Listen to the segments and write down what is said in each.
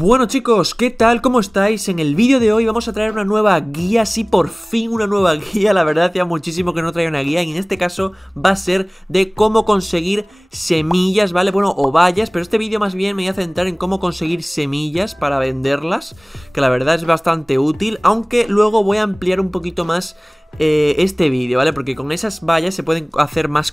Bueno chicos, ¿qué tal? ¿Cómo estáis? En el vídeo de hoy vamos a traer una nueva guía, sí, por fin una nueva guía, la verdad hacía muchísimo que no traía una guía y en este caso va a ser de cómo conseguir semillas, ¿vale? Bueno, o vallas, pero este vídeo más bien me voy a centrar en cómo conseguir semillas para venderlas, que la verdad es bastante útil, aunque luego voy a ampliar un poquito más eh, este vídeo, ¿vale? Porque con esas vallas se pueden hacer más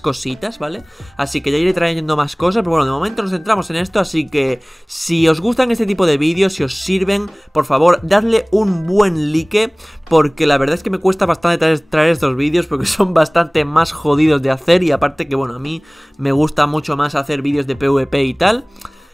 cositas, ¿vale? Así que ya iré trayendo más cosas, pero bueno, de momento nos centramos en esto, así que si os gustan este tipo de vídeos, si os sirven, por favor, dadle un buen like, porque la verdad es que me cuesta bastante traer, estos vídeos, porque son bastante más jodidos de hacer, y aparte que, bueno, a mí me gusta mucho más hacer vídeos de PvP y tal.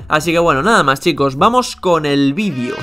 Así que bueno, nada más chicos, vamos con el vídeo.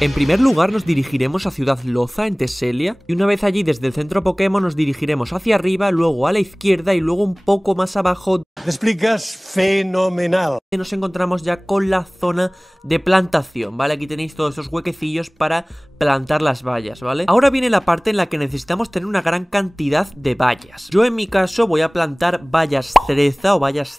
En primer lugar nos dirigiremos a Ciudad Loza en Teselia y una vez allí desde el centro Pokémon nos dirigiremos hacia arriba, luego a la izquierda y luego un poco más abajo te explicas fenomenal. Nos encontramos ya con la zona de plantación, ¿vale? Aquí tenéis todos esos huequecillos para plantar las vallas, ¿vale? Ahora viene la parte en la que necesitamos tener una gran cantidad de vallas. Yo en mi caso voy a plantar vallas cereza o vallas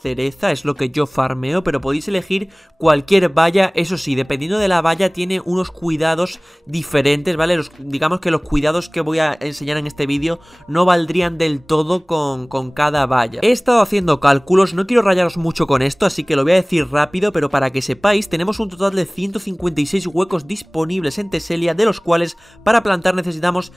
cereza, es lo que yo farmeo, pero podéis elegir cualquier valla, eso sí, dependiendo de la valla tiene unos cuidados diferentes, ¿vale? digamos que los cuidados que voy a enseñar en este vídeo no valdrían del todo con, con cada valla. He estado haciendo cálculos no quiero rayaros mucho con esto, así que lo voy a decir rápido, pero para que sepáis, tenemos un total de 156 huecos disponibles en Teselia, de los cuales para plantar necesitamos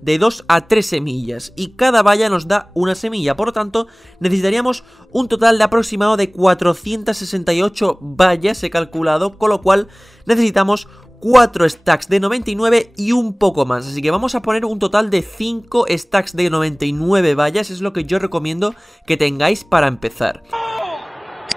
de 2 a 3 semillas, y cada valla nos da una semilla, por lo tanto necesitaríamos un total de aproximado de 468 vallas, he calculado, con lo cual necesitamos 4 stacks de 99 y un poco más. Así que vamos a poner un total de 5 stacks de 99 vallas. Es lo que yo recomiendo que tengáis para empezar.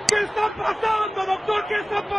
¿Qué está pasando, doctor? ¿Qué está pasando?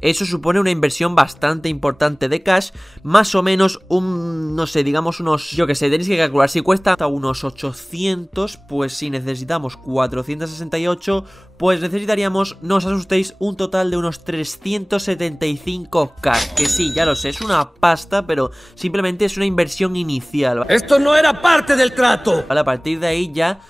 Eso supone una inversión bastante importante de cash, más o menos un, no sé, digamos unos, yo que sé, tenéis que calcular, si cuesta hasta unos 800, pues si necesitamos 468, pues necesitaríamos, no os asustéis, un total de unos 375k, que sí, ya lo sé, es una pasta, pero simplemente es una inversión inicial. ¡Esto no era parte del trato! Vale, a partir de ahí ya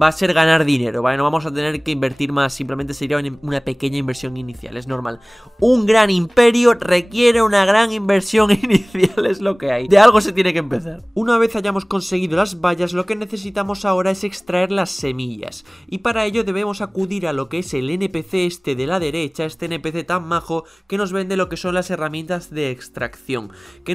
va a ser ganar dinero, ¿vale? No vamos a tener que invertir más, simplemente sería una pequeña inversión inicial, es normal. Un gran imperio requiere una gran inversión inicial, es lo que hay. De algo se tiene que empezar. Una vez hayamos conseguido las vallas, lo que necesitamos ahora es extraer las semillas. Y para ello debemos acudir a lo que es el NPC este de la derecha, este NPC tan majo que nos vende lo que son las herramientas de extracción, que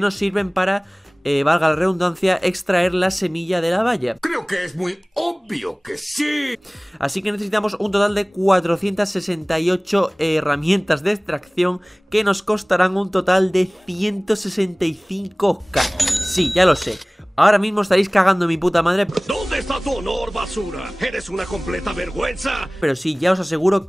nos sirven para eh, valga la redundancia, extraer la semilla de la valla. Creo que es muy obvio que sí. Así que necesitamos un total de 468 herramientas de extracción que nos costarán un total de 165k. Sí, ya lo sé. Ahora mismo estaréis cagando mi puta madre. ¿Dónde está tu honor, basura? Eres una completa vergüenza. Pero sí, ya os aseguro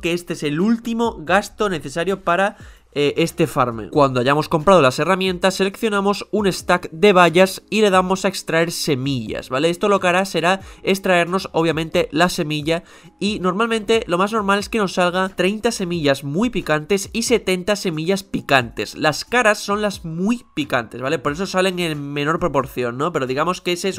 que este es el último gasto necesario para eh, este farm. Cuando hayamos comprado las herramientas, seleccionamos un stack de vallas y le damos a extraer semillas, ¿vale? Esto lo que hará será extraernos, obviamente, la semilla y normalmente lo más normal es que nos salga 30 semillas muy picantes y 70 semillas picantes. Las caras son las muy picantes, ¿vale? Por eso salen en menor proporción, ¿no? Pero digamos que ese es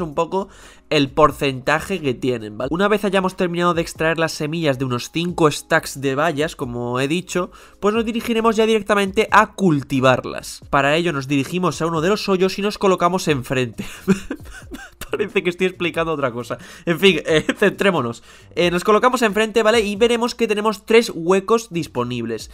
un poco el porcentaje que tienen, ¿vale? Una vez hayamos terminado de extraer las semillas de unos 5 stacks de vallas, como he dicho, pues nos dirigiremos ya directamente a cultivarlas. Para ello nos dirigimos a uno de los hoyos y nos colocamos enfrente. Parece que estoy explicando otra cosa. En fin, eh, centrémonos. Eh, nos colocamos enfrente, ¿vale? Y veremos que tenemos tres huecos disponibles.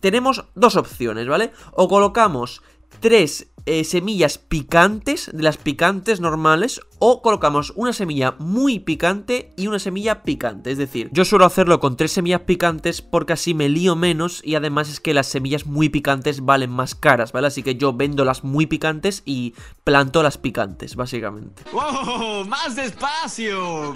Tenemos dos opciones, ¿vale? O colocamos tres eh, semillas picantes, de las picantes normales, o colocamos una semilla muy picante y una semilla picante. Es decir, yo suelo hacerlo con tres semillas picantes porque así me lío menos y además es que las semillas muy picantes valen más caras, ¿vale? Así que yo vendo las muy picantes y planto las picantes, básicamente. ¡Wow! ¡Más despacio!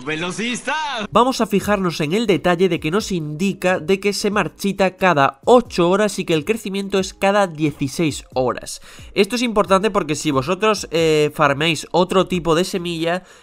¡Velocista! Vamos a fijarnos en el detalle de que nos indica de que se marchita cada 8 horas y que el crecimiento es cada 16 horas. Esto es importante importante porque si vosotros eh, farméis otro tipo de semilla,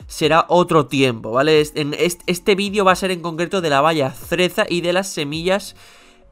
será otro tiempo, ¿vale? En este, vídeo va a ser en concreto de la valla cereza y de las semillas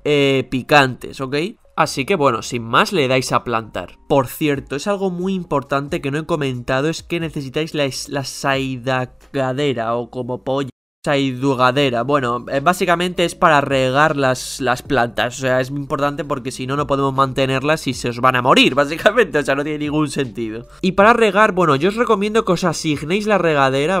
eh, picantes, ¿ok? Así que bueno, sin más le dais a plantar. Por cierto, es algo muy importante que no he comentado, es que necesitáis la, la saidagadera o como pollo Saidugadera. Bueno, eh, básicamente es para regar las, las plantas. O sea, es muy importante porque si no, no podemos mantenerlas y se os van a morir, básicamente. O sea, no tiene ningún sentido. Y para regar, bueno, yo os recomiendo que os asignéis la regadera,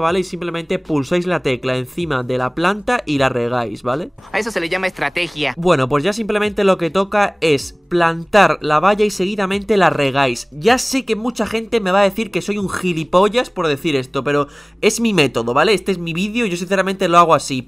¿vale? Y simplemente pulsáis la tecla encima de la planta y la regáis, ¿vale? A eso se le llama estrategia. Bueno, pues ya simplemente lo que toca es plantar la valla y seguidamente la regáis. Ya sé que mucha gente me va a decir que soy un gilipollas por decir esto, pero es mi método, ¿vale? Este es mi vídeo y yo sinceramente lo hago así.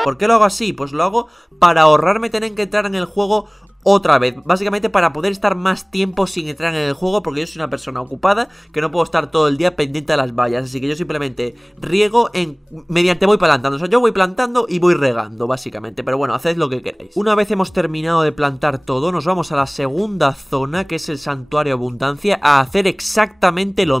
¿Por qué lo hago así? Pues lo hago para ahorrarme tener que entrar en el juego otra vez, básicamente para poder estar más tiempo sin entrar en el juego porque yo soy una persona ocupada que no puedo estar todo el día pendiente de las vallas, así que yo simplemente riego en mediante voy plantando, o sea, yo voy plantando y voy regando básicamente, pero bueno, haced lo que queráis. Una vez hemos terminado de plantar todo, nos vamos a la segunda zona que es el santuario abundancia a hacer exactamente lo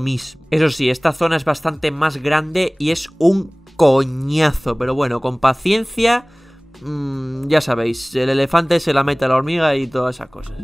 mismo. Eso sí, esta zona es bastante más grande y es un coñazo, pero bueno, con paciencia mmm, ya sabéis, el elefante se la mete a la hormiga y todas esas cosas.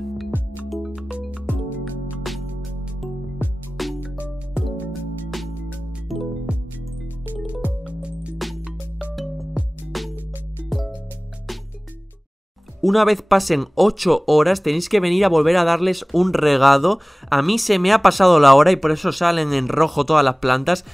Una vez pasen 8 horas tenéis que venir a volver a darles un regado. A mí se me ha pasado la hora y por eso salen en rojo todas las plantas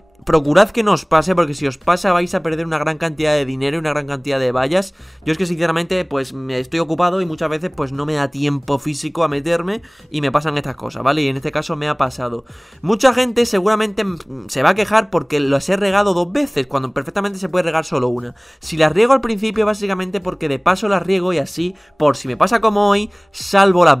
procurad que no os pase, porque si os pasa vais a perder una gran cantidad de dinero y una gran cantidad de vallas. Yo es que sinceramente, pues me estoy ocupado y muchas veces pues no me da tiempo físico a meterme y me pasan estas cosas, ¿vale? Y en este caso me ha pasado. Mucha gente seguramente se va a quejar porque las he regado dos veces, cuando perfectamente se puede regar solo una. Si las riego al principio, básicamente porque de paso las riego y así, por si me pasa como hoy, salvo las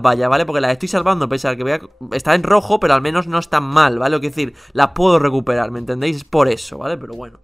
vallas, ¿vale? Porque las estoy salvando, pese a que voy a... está en rojo, pero al menos no están mal, ¿vale? Es decir, las puedo recuperar, ¿me entendéis? Es por eso, ¿vale? Pero bueno.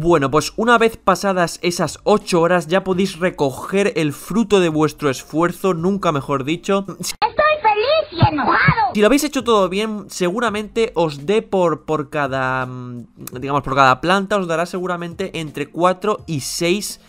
Bueno, pues una vez pasadas esas 8 horas ya podéis recoger el fruto de vuestro esfuerzo, nunca mejor dicho. Estoy feliz y enojado. Si lo habéis hecho todo bien, seguramente os dé por, por cada, mm, digamos, por cada planta, os dará seguramente entre 4 y 6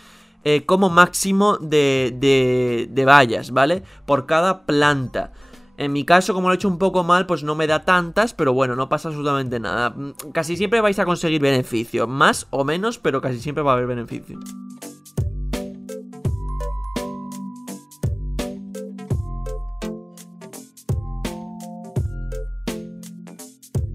eh, como máximo de, de, de vallas, ¿vale? Por cada planta. En mi caso, como lo he hecho un poco mal, pues no me da tantas, pero bueno, no pasa absolutamente nada. Mm, casi siempre vais a conseguir beneficio, más o menos, pero casi siempre va a haber beneficio.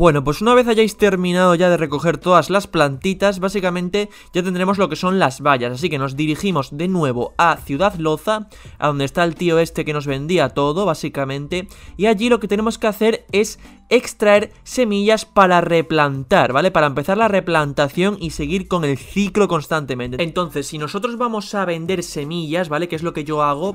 Bueno, pues una vez hayáis terminado ya de recoger todas las plantitas, básicamente ya tendremos lo que son las vallas. Así que nos dirigimos de nuevo a Ciudad Loza, a donde está el tío este que nos vendía todo, básicamente. Y allí lo que tenemos que hacer es extraer semillas para replantar, ¿vale? Para empezar la replantación y seguir con el ciclo constantemente. Entonces, si nosotros vamos a vender semillas, ¿vale? Que es lo que yo hago,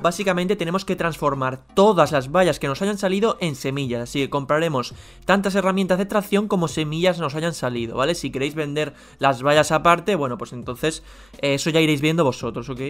básicamente tenemos que transformar todas las vallas que nos hayan salido en semillas. Así que compraremos tantas herramientas de como semillas nos hayan salido, ¿vale? Si queréis vender las vallas aparte, bueno, pues entonces eh, eso ya iréis viendo vosotros, ¿ok?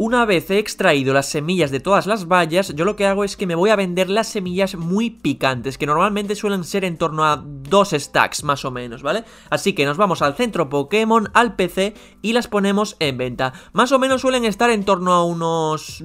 Una vez he extraído las semillas de todas las vallas, yo lo que hago es que me voy a vender las semillas muy picantes, que normalmente suelen ser en torno a dos stacks más o menos, ¿vale? Así que nos vamos al centro Pokémon, al PC y las ponemos en venta. Más o menos suelen estar en torno a unos...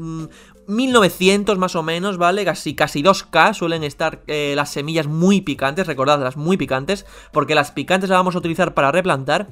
1900 mm, más o menos, ¿vale? Casi, casi 2K suelen estar eh, las semillas muy picantes, recordad las muy picantes, porque las picantes las vamos a utilizar para replantar.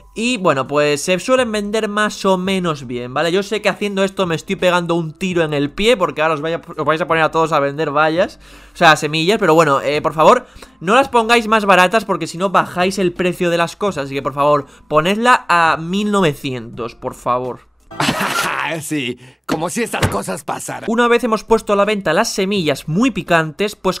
Y bueno, pues se suelen vender más o menos bien, ¿vale? Yo sé que haciendo esto me estoy pegando un tiro en el pie Porque ahora os, vais a poner a todos a vender vallas O sea, semillas, pero bueno, eh, por favor No las pongáis más baratas porque si no bajáis el precio de las cosas Así que por favor, ponedla a 1900, por favor sí, como si estas cosas pasaran. Una vez hemos puesto a la venta las semillas muy picantes, pues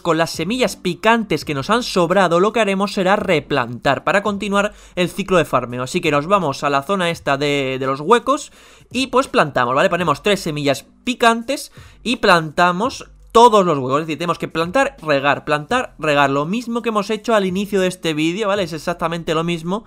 con las semillas picantes que nos han sobrado lo que haremos será replantar para continuar el ciclo de farmeo. Así que nos vamos a la zona esta de, de los huecos y pues plantamos, ¿vale? Ponemos tres semillas picantes y plantamos todos los huecos, es decir, tenemos que plantar, regar, plantar, regar, lo mismo que hemos hecho al inicio de este vídeo, ¿vale? Es exactamente lo mismo.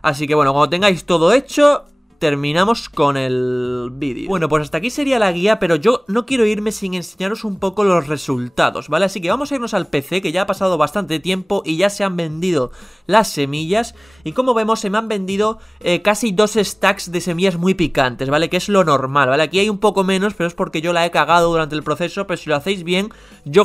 Así que bueno, cuando tengáis todo hecho, terminamos con el vídeo. Bueno, pues hasta aquí sería la guía, pero yo no quiero irme sin enseñaros un poco los resultados, ¿vale? Así que vamos a irnos al PC, que ya ha pasado bastante tiempo y ya se han vendido las semillas. Y como vemos, se me han vendido eh, casi dos stacks de semillas muy picantes, ¿vale? Que es lo normal, ¿vale? Aquí hay un poco menos, pero es porque yo la he cagado durante el proceso, pero si lo hacéis bien, yo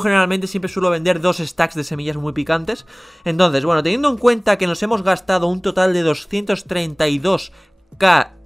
generalmente siempre suelo vender dos stacks de semillas muy picantes. Entonces, bueno, teniendo en cuenta que nos hemos gastado un total de 232 K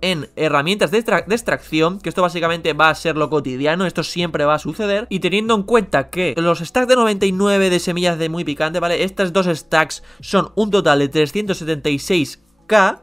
en herramientas de, extracción, que esto básicamente va a ser lo cotidiano, esto siempre va a suceder, y teniendo en cuenta que los stacks de 99 de semillas de muy picante, ¿vale? Estas dos stacks son un total de 376K,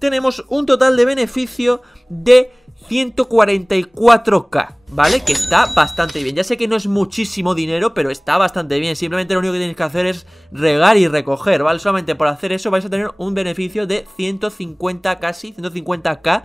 tenemos un total de beneficio de 144k, ¿vale? Que está bastante bien. Ya sé que no es muchísimo dinero, pero está bastante bien. Simplemente lo único que tenéis que hacer es regar y recoger, ¿vale? Solamente por hacer eso vais a tener un beneficio de 150, casi 150k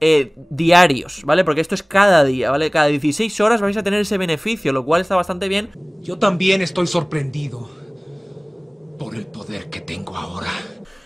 eh, diarios, ¿vale? Porque esto es cada día, ¿vale? Cada 16 horas vais a tener ese beneficio, lo cual está bastante bien. Yo también estoy sorprendido por el poder que tengo ahora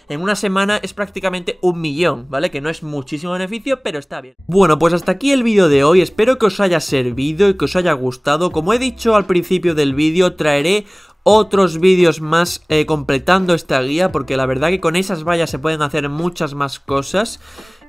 en una semana es prácticamente un millón, ¿vale? Que no es muchísimo beneficio, pero está bien. Bueno, pues hasta aquí el vídeo de hoy, espero que os haya servido y que os haya gustado. Como he dicho al principio del vídeo, traeré otros vídeos más eh, completando esta guía porque la verdad que con esas vallas se pueden hacer muchas más cosas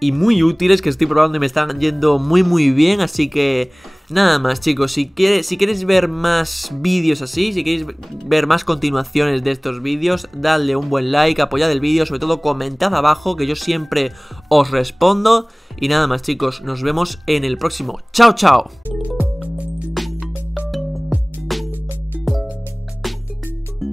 y muy útiles que estoy probando y me están yendo muy muy bien, así que nada más chicos, si, quieres, si queréis ver más vídeos así, si queréis ver más continuaciones de estos vídeos, dadle un buen like, apoyad el vídeo, sobre todo comentad abajo que yo siempre os respondo. Y nada más chicos, nos vemos en el próximo, chao chao.